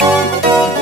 Música